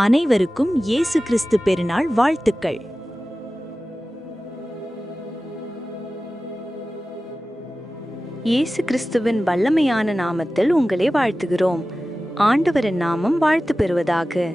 அனைவருக்கும் இயேசு கிறிஸ்து பெருநாள் வாழ்த்துக்கள். இயேசு கிறிஸ்துவின் வல்லமையான நாமத்தில் உங்களை வாழ்த்துகிறோம். ஆண்டவரின் நாமம் வாழ்த்து பெறுவதாக.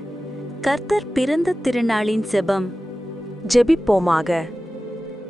கர்த்தர் பிறந்த திருநாளின் செபம். ஜெபிப்போமாக.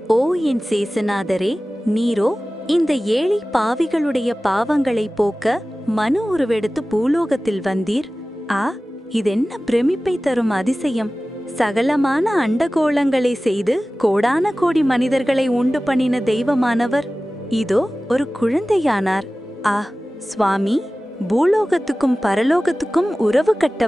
ஓ என் சேசநாதரே நீரோ இந்த ஏழை பாவிகளுடைய பாவங்களை போக்க மனு உருவெடுத்து பூலோகத்தில் வந்தீர். ஆ இதென்ன பிரமிப்பை தரும் அதிசயம்? சகலமான அண்டகோளங்களை செய்து கோடான கோடி மனிதர்களை உண்டு பண்ணின தெய்வமானவர். இதோ ஒரு குழந்தையானார். ஆ சுவாமி பூலோகத்துக்கும் பரலோகத்துக்கும் உறவு கட்ட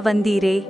வந்தீரே.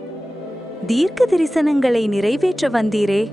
தீர்க்க தரிசனங்களை நிறைவேற்ற வந்தீரே.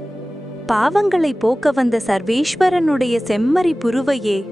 பாவங்களை போக்க வந்த சர்வேஸ்வரனுடைய செம்மறி புருவையே.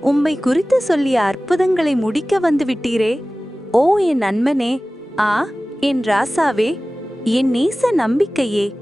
உம்மை குறித்து சொல்லிய அற்புதங்களை முடிக்க வந்துவிட்டீரே ஓ என் நண்பனே. ஆ என் ராசாவே என் நேச நம்பிக்கையே.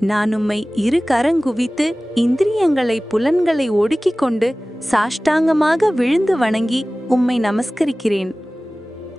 நான் உம்மை இரு கரங்குவித்து இந்திரியங்களை புலன்களை ஒடுக்கிக் கொண்டு சாஷ்டாங்கமாக விழுந்து வணங்கி உம்மை நமஸ்கரிக்கிறேன்.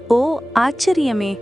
ஓ ஆச்சரியமே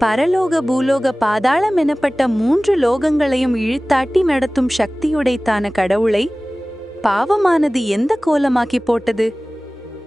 பரலோக பூலோக பாதாளம் எனப்பட்ட மூன்று லோகங்களையும் இழுத்தாட்டி நடத்தும் சக்தியுடைத்தான கடவுளை பாவமானது எந்த கோலமாக்கி போட்டது?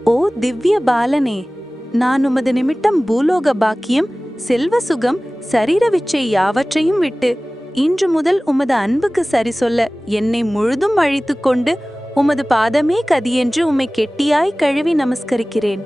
ஓ திவ்ய பாலனே நான் உமது நிமிட்டம் பூலோக பாக்கியம் செல்வ சுகம் சரீர விச்சை யாவற்றையும் விட்டு இன்று முதல் உமது அன்புக்கு சரி சொல்ல என்னை முழுதும் அழித்துக் கொண்டு உமது பாதமே கதியென்று உம்மை கெட்டியாய் கழுவி நமஸ்கரிக்கிறேன்.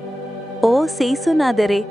ஓ சேசுநாதரே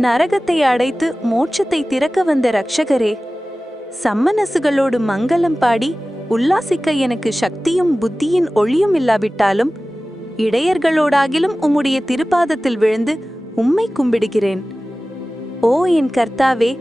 நரகத்தை அடைத்து மோட்சத்தை திறக்க வந்த ரக்ஷகரே சம்மனசுகளோடு மங்களம் பாடி உல்லாசிக்க எனக்கு சக்தியும் புத்தியின் ஒளியும் இல்லாவிட்டாலும் இடையர்களோடாகிலும் உம்முடைய திருப்பாதத்தில் விழுந்து உம்மை கும்பிடுகிறேன். ஓ என் கர்த்தாவே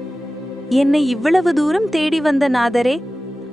என்னை இவ்வளவு தூரம் தேடி வந்த நாதரே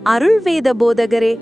அருள் வேத போதகரே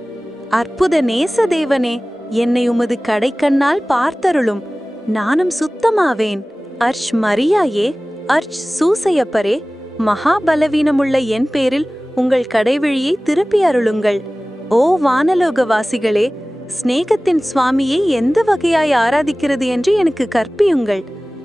அற்புத நேச தேவனே என்னை உமது கடைக்கண்ணால் பார்த்தருளும். நானும் சுத்தமாவேன். அர்ஷ் மரியாயே அர்ஷ் சூசையப்பரே மகா பலவீனமுள்ள என் பேரில் உங்கள் கடைவழியை திருப்பி அருளுங்கள். ஓ வானலோகவாசிகளே சிநேகத்தின் சுவாமியை எந்த வகையாய் ஆராதிக்கிறது என்று எனக்கு கற்பியுங்கள்.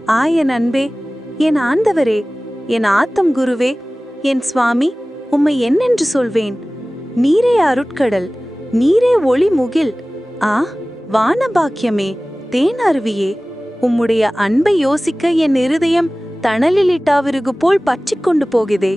ஆ என் அன்பே என் ஆண்டவரே என் ஆத்தம் குருவே என் சுவாமி உம்மை என்னென்று சொல்வேன்? நீரே அருட்கடல் நீரே ஒளி முகில். ஆ வானபாக்கியமே தேன் அருவியே உம்முடைய அன்பை யோசிக்க என் இருதயம் தணலிலிட்டாவிருகு போல் பற்றிக் கொண்டு போகுதே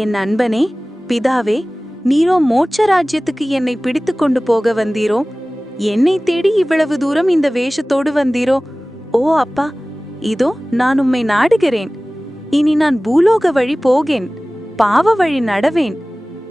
என் அன்பனே பிதாவே நீரோ மோட்ச ராஜ்யத்துக்கு என்னை பிடித்து கொண்டு போக வந்தீரோ? என்னை தேடி இவ்வளவு தூரம் இந்த வேஷத்தோடு வந்தீரோ? ஓ அப்பா இதோ நான் உம்மை நாடுகிறேன். இனி நான் பூலோக வழி போகேன். பாவ வழி நடவேன்.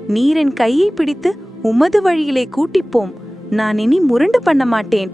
நீரின் கையை பிடித்து உமது வழியிலே கூட்டிப்போம். நான் இனி முரண்டு பண்ண மாட்டேன்.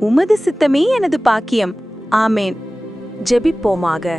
உமது சித்தமே எனது பாக்கியம். ஆமேன். ஜெபிப்போமாக.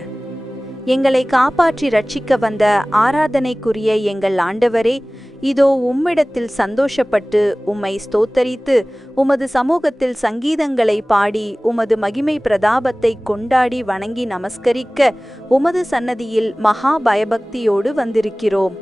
எங்களை காப்பாற்றி ரட்சிக்க வந்த ஆராதனைக்குரிய எங்கள் ஆண்டவரே இதோ உம்மிடத்தில் சந்தோஷப்பட்டு உம்மை ஸ்தோத்தரித்து உமது சமூகத்தில் சங்கீதங்களை பாடி உமது மகிமை பிரதாபத்தை கொண்டாடி வணங்கி நமஸ்கரிக்க உமது சன்னதியில் மகா பயபக்தியோடு வந்திருக்கிறோம்.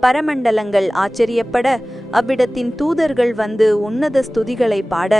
பரமண்டலங்கள் ஆச்சரியப்பட அவ்விடத்தின் தூதர்கள் வந்து உன்னத ஸ்துதிகளை பாட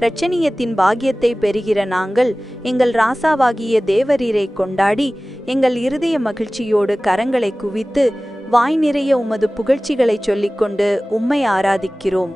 இரட்சணியத்தின் பாக்கியத்தை பெறுகிற நாங்கள் எங்கள் ராசாவாகிய தேவரீரை கொண்டாடி எங்கள் இருதய மகிழ்ச்சியோடு கரங்களை குவித்து வாய் நிறைய உமது புகழ்ச்சிகளை சொல்லிக்கொண்டு உம்மை ஆராதிக்கிறோம்.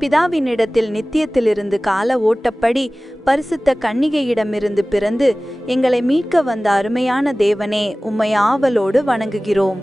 பிதாவினிடத்தில் நித்தியத்திலிருந்து கால ஓட்டப்படி பரிசுத்த கன்னிகையிடமிருந்து பிறந்து எங்களை மீட்க வந்த அருமையான தேவனே உம்மை ஆவலோடு வணங்குகிறோம்.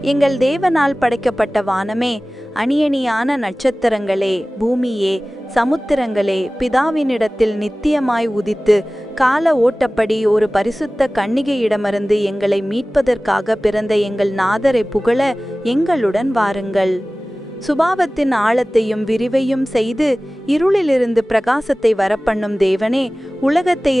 எங்கள் தேவனால் படைக்கப்பட்ட வானமே அணியணியான நட்சத்திரங்களே பூமியே சமுத்திரங்களே பிதாவினிடத்தில் நித்தியமாய் உதித்து கால ஓட்டப்படி ஒரு பரிசுத்த கன்னிகையிடமிருந்து எங்களை மீட்பதற்காக பிறந்த எங்கள் நாதரை புகழ எங்களுடன் வாருங்கள். சுபாவத்தின் ஆழத்தையும் விரிவையும் செய்து இருளிலிருந்து பிரகாசத்தை வரப்பண்ணும் தேவனே உலகத்தை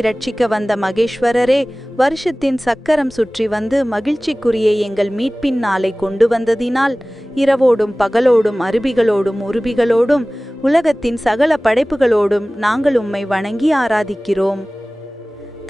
இரட்சிக்க வந்த மகேஸ்வரரே வருஷத்தின் சக்கரம் சுற்றி வந்து மகிழ்ச்சிக்குரிய எங்கள் மீட்பின் நாளை கொண்டு வந்ததினால் இரவோடும் பகலோடும் அருபிகளோடும் உருபிகளோடும் உலகத்தின் சகல படைப்புகளோடும் நாங்கள் உம்மை வணங்கி ஆராதிக்கிறோம்.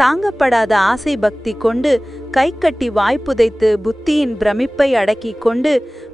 தாங்கப்படாத ஆசை பக்தி கொண்டு கை கட்டி வாய்ப்புதைத்து புத்தியின் பிரமிப்பை அடக்கிக் கொண்டு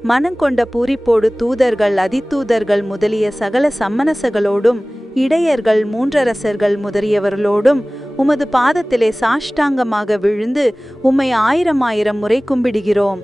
மனங்கொண்ட பூரிப்போடு தூதர்கள் அதித்தூதர்கள் முதலிய சகல சம்மனசகளோடும் இடையர்கள் மூன்றரசர்கள் முதலியவர்களோடும் உமது பாதத்திலே சாஷ்டாங்கமாக விழுந்து உம்மை ஆயிரம் ஆயிரம் முறை கும்பிடுகிறோம்.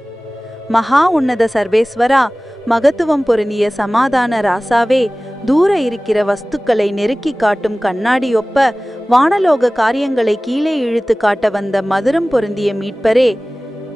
மகா உன்னத சர்வேஸ்வரா மகத்துவம் பொருந்திய சமாதான ராசாவே தூர இருக்கிற வஸ்துக்களை நெருக்கி காட்டும் கண்ணாடி ஒப்ப வானலோக காரியங்களை கீழே இழுத்து காட்ட வந்த மதுரம் பொருந்திய மீட்பரே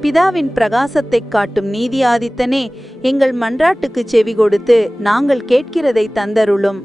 பிதாவின் பிரகாசத்தை காட்டும் நீதியாதித்தனே எங்கள் மன்றாட்டுக்கு செவி கொடுத்து நாங்கள் கேட்கிறதை தந்தருளும்.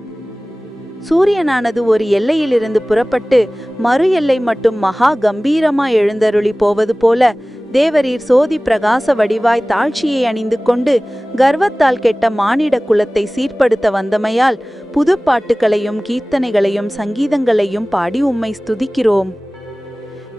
சூரியனானது ஒரு எல்லையிலிருந்து புறப்பட்டு மறு எல்லை மட்டும் மகா கம்பீரமாய் எழுந்தருளி போவது போல தேவரீர் சோதி பிரகாச வடிவாய் தாழ்ச்சியை அணிந்து கொண்டு கர்வத்தால் கெட்ட மானிட குலத்தை சீர்படுத்த வந்தமையால் புது பாட்டுகளையும் கீர்த்தனைகளையும் சங்கீதங்களையும் பாடி உம்மை ஸ்துதிக்கிறோம்.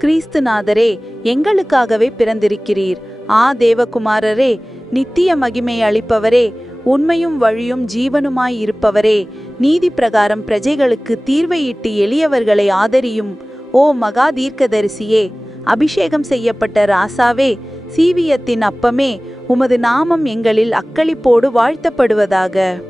கிறிஸ்துநாதரே எங்களுக்காகவே பிறந்திருக்கிறீர். ஆ தேவகுமாரரே நித்திய மகிமை அளிப்பவரே உண்மையும் வழியும் ஜீவனுமாய் இருப்பவரே நீதி பிரகாரம் பிரஜைகளுக்கு தீர்வையிட்டு எளியவர்களை ஆதரியும். ஓ மகா தீர்க்கதரிசியே அபிஷேகம் செய்யப்பட்ட ராசாவே சீவியத்தின் அப்பமே உமது நாமம் எங்களில் அக்களிப்போடு வாழ்த்தப்படுவதாக.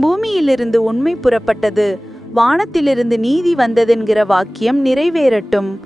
பூமியிலிருந்து உண்மை புறப்பட்டது வானத்திலிருந்து நீதி வந்ததென்கிற வாக்கியம் நிறைவேறட்டும்.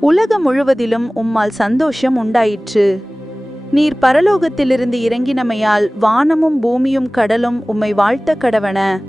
உலகம் முழுவதிலும் உம்மால் சந்தோஷம் உண்டாயிற்று. நீர் பரலோகத்திலிருந்து இறங்கினமையால் வானமும் பூமியும் கடலும் உம்மை வாழ்த்த கடவன.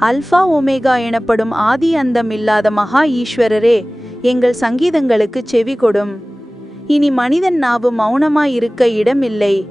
அல்ஃபா ஒமேகா எனப்படும் ஆதி அந்தம் இல்லாத மகா ஈஸ்வரரே எங்கள் சங்கீதங்களுக்கு செவி கொடும். இனி மனிதன் நாவு மௌனமாயிருக்க இடமில்லை.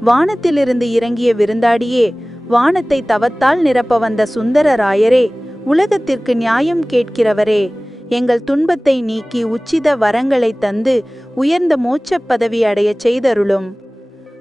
வானத்திலிருந்து இறங்கிய விருந்தாடியே வானத்தை தவத்தால் நிரப்ப வந்த சுந்தரராயரே உலகத்திற்கு நியாயம் கேட்கிறவரே எங்கள் துன்பத்தை நீக்கி உச்சித வரங்களை தந்து உயர்ந்த மோட்சப் பதவி அடையச் செய்தருளும்.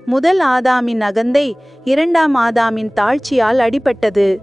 முதல் ஆதாமின் அகந்தை இரண்டாம் ஆதாமின் தாழ்ச்சியால் அடிபட்டது.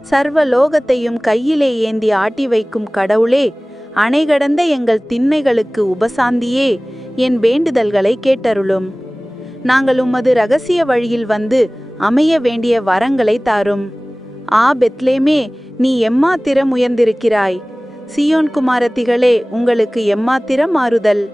சர்வ லோகத்தையும் கையிலே ஏந்தி ஆட்டி வைக்கும் கடவுளே அணைகடந்த எங்கள் திண்மைகளுக்கு உபசாந்தியே என் வேண்டுதல்களை கேட்டருளும். நாங்கள் உமது ரகசிய வழியில் வந்து அமைய வேண்டிய வரங்களை தாரும். ஆ பெத்லேமே நீ எம்மாத்திரம் உயர்ந்திருக்கிறாய். சியோன் குமாரத்திகளே உங்களுக்கு எம்மாத்திரம் மாறுதல்.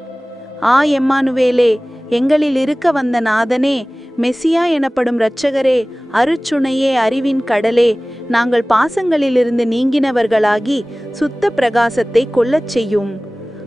ஆ எம்மானுவேலே எங்களில் இருக்க வந்த நாதனே மெசியா எனப்படும் இரட்சகரே அருச்சுனையே அறிவின் கடலே நாங்கள் பாசங்களிலிருந்து நீங்கினவர்களாகி சுத்த பிரகாசத்தை கொள்ளச் செய்யும்.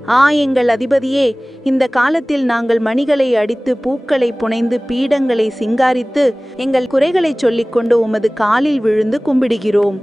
ஆ எங்கள் அதிபதியே இந்த காலத்தில் நாங்கள் மணிகளை அடித்து பூக்களை புனைந்து பீடங்களை சிங்காரித்து எங்கள் குறைகளை சொல்லிக்கொண்டு உமது காலில் விழுந்து கும்பிடுகிறோம்.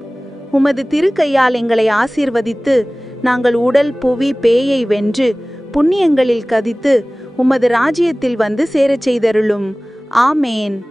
உமது திருக்கையால் எங்களை ஆசீர்வதித்து நாங்கள் உடல் புவி பேயை வென்று புண்ணியங்களில் கதித்து உமது ராஜ்யத்தில் வந்து சேரச் செய்தருளும். ஆமேன்.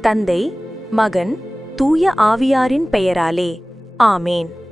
தந்தை மகன் தூய ஆவியாரின் பெயராலே. ஆமேன்.